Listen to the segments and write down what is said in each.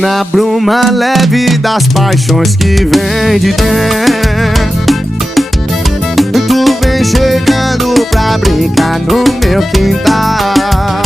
Na bruma leve das paixões que vem de dentro. Tu vem chegando pra brincar no meu quintal.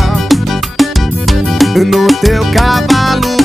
No teu cavalo,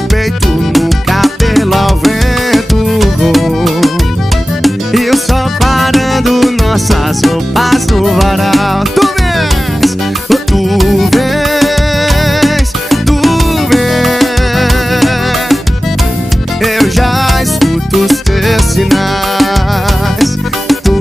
sinais. Tu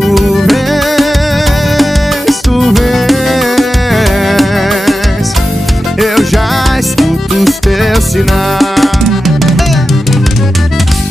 vens, tu vens Eu já escuto os teus sinais.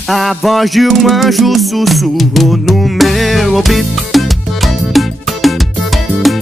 A voz de um anjo sussurrou no meu ouvido.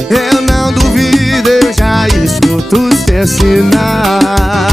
Eu não duvido, eu já escuto os teus sinais